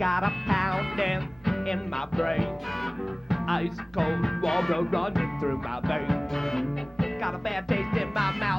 got a pounding in my brain. Ice cold water running through my veins. Got a bad taste in my mouth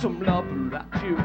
some lover I choose,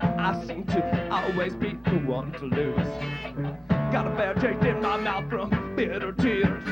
I seem to always be the one to lose. Got a bad taste in my mouth from bitter tears.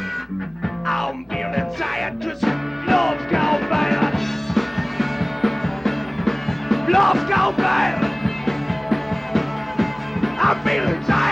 I'm feeling tired 'cause love's gone bad. Love's gone bad. I'm feeling tired.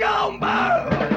Love's gone bad.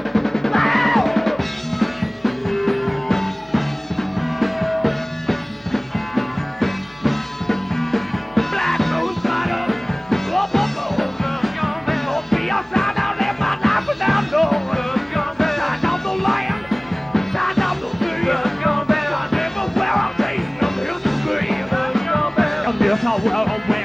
Wow.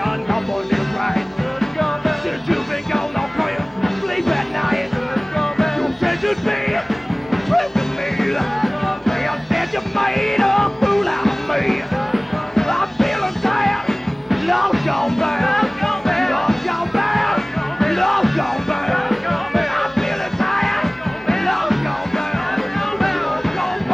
lost all Man.